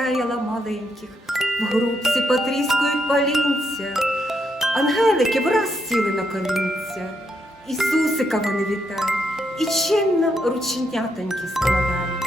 засяяла маленьких, в грубці потріскують палінця, ангелики враз сіли на колінця, Ісусика вони вітають і чинно рученятоньки складають.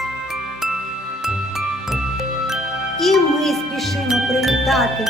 І ми спішимо привітати,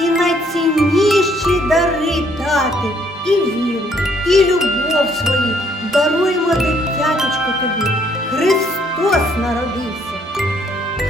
і найцінніші дари дати, і віру, і любов свої даруємо дитяточку тобі. Христос народився.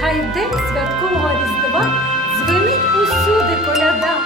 Хай день святкового різдва звенить усюди коляда,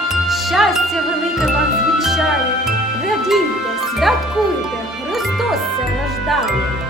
щастя велике вам звічає. Радійте, святкуйте, Христос рождає.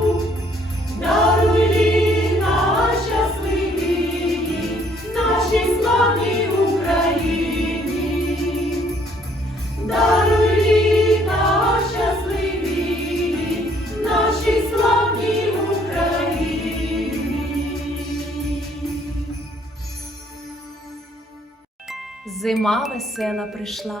Зима весела прийшла,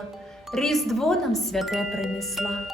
Різдво нам святе принесла.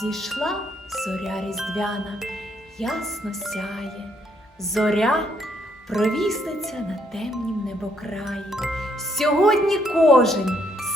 Зійшла зоря різдвяна, ясно сяє. Зоря провісниться на темнім небокраї. Сьогодні кожен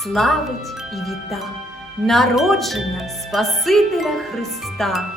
славить і віта народження Спасителя Христа.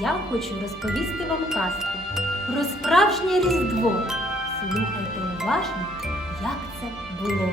Я хочу розповісти вам казку про справжнє Різдво. Слухайте уважно, як було.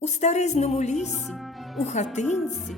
У старизному лісі, у хатинці,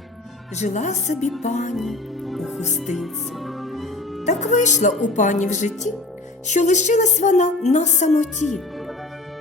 жила собі пані у хустинці. Так вийшла у пані в житті, що лишилась вона на самоті.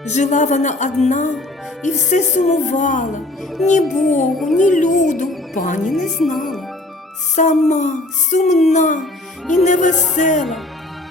Жила вона одна і все сумувала, ні Богу, ні люду пані не знала. Сама, сумна і невесела,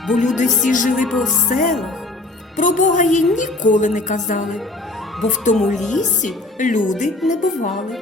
бо люди всі жили по селах, про Бога їй ніколи не казали, бо в тому лісі люди не бували.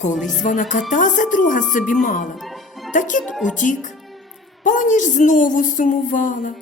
Колись вона кота за друга собі мала, та кіт утік. Пані ж знову сумувала.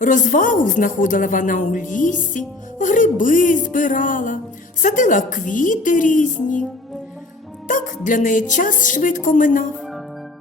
Розвагу знаходила вона у лісі, гриби збирала, садила квіти різні. Так для неї час швидко минав.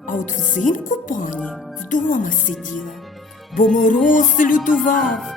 А от взимку пані вдома сиділа, бо мороз лютував.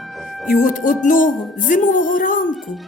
І от одного зимового ранку,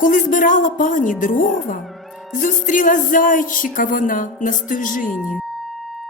коли збирала пані дрова, зустріла зайчика вона на стежині.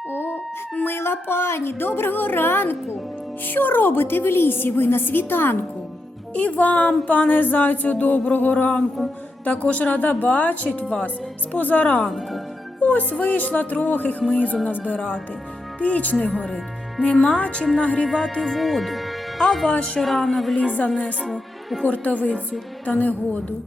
О, мила пані, доброго ранку. Що робите в лісі ви на світанку? І вам, пане зайцю, доброго ранку. Також рада бачить вас з позаранку. Ось вийшла трохи хмизу назбирати. Піч не горить, нема чим нагрівати воду. А вас що рано в ліс занесло у хортовицю та негоду.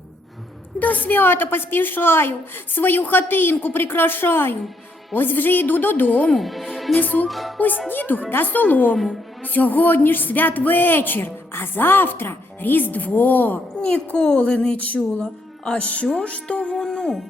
До свята поспішаю, свою хатинку прикрашаю. Ось вже йду додому, несу ось дідух та солому. Сьогодні ж святвечір, а завтра Різдво. Ніколи не чула. А що ж то воно?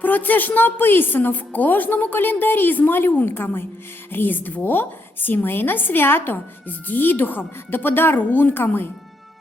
Про це ж написано в кожному календарі з малюнками. Різдво сімейне свято з дідухом да подарунками.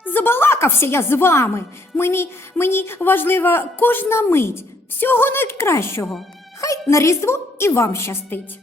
Забалакався я з вами. Мені, мені важлива кожна мить. Всього найкращого. Хай на Різдво і вам щастить.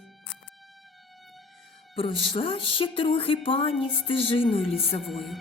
Пройшла ще трохи пані стежиною лісовою.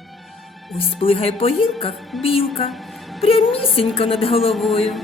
Ось плигає по гірках білка, прямісінько над головою.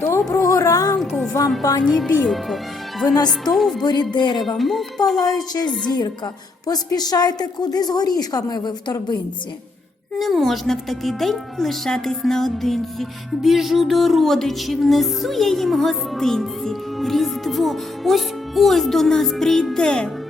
Доброго ранку вам, пані білко. Ви на стовборі дерева, мов палаюча зірка. Поспішайте куди з горішками ви в торбинці. Не можна в такий день лишатись наодинці. Біжу до родичів, несу я їм гостинці. Різдво ось ось до нас прийде.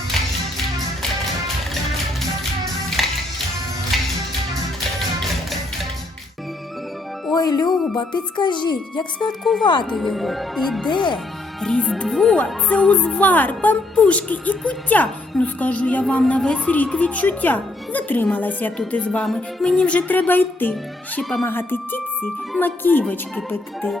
Люба, підскажіть, як святкувати його і де? Різдво це узвар, пампушки і куття. Ну скажу я вам на весь рік відчуття. Затрималась я тут із вами, мені вже треба йти. Ще помагати тітці маківочки пекти.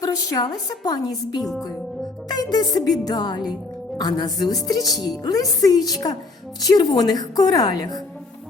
Розпрощалася пані з білкою та йде собі далі. А назустріч їй лисичка в червоних коралях.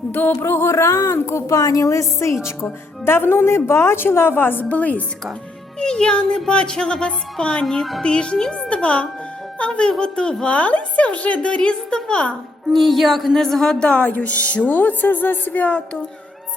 Доброго ранку, пані лисичко. Давно не бачила вас близька. І я не бачила вас, пані, тижнів з два. А ви готувалися вже до Різдва? Ніяк не згадаю, що це за свято.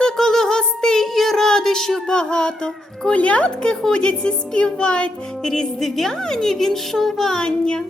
Це коли гостей і радощів багато, колядки ходять і співають, різдвяні віншування.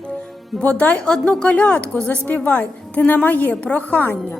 Бодай одну колядку заспівай, ти на моє прохання.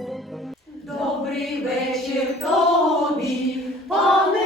Добрий вечір тобі, пане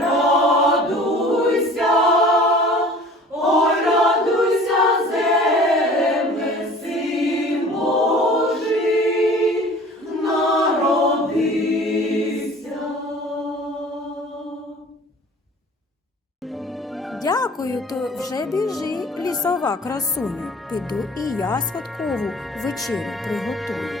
красуню. Піду і я святкову вечерю приготую.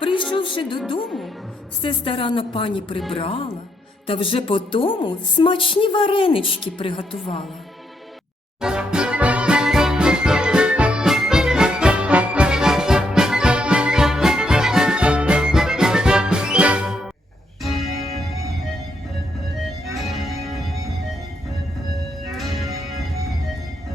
Прийшовши додому, все старанно пані прибрала, та вже по тому смачні варенички приготувала.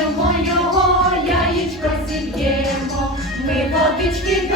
Посмажимо його, яєчко зіб'ємо, ми водички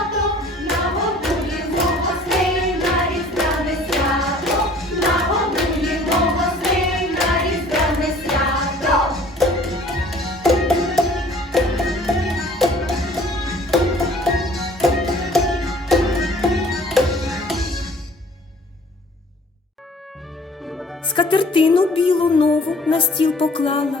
Скатертину білу нову на стіл поклала,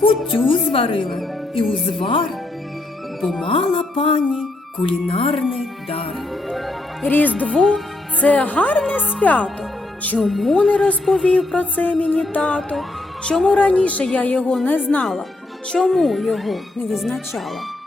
кутю зварила і узвар, бо мала пані кулінарний дар. Різдво це гарне свято. Чому не розповів про це мені тато? Чому раніше я його не знала? Чому його не відзначала?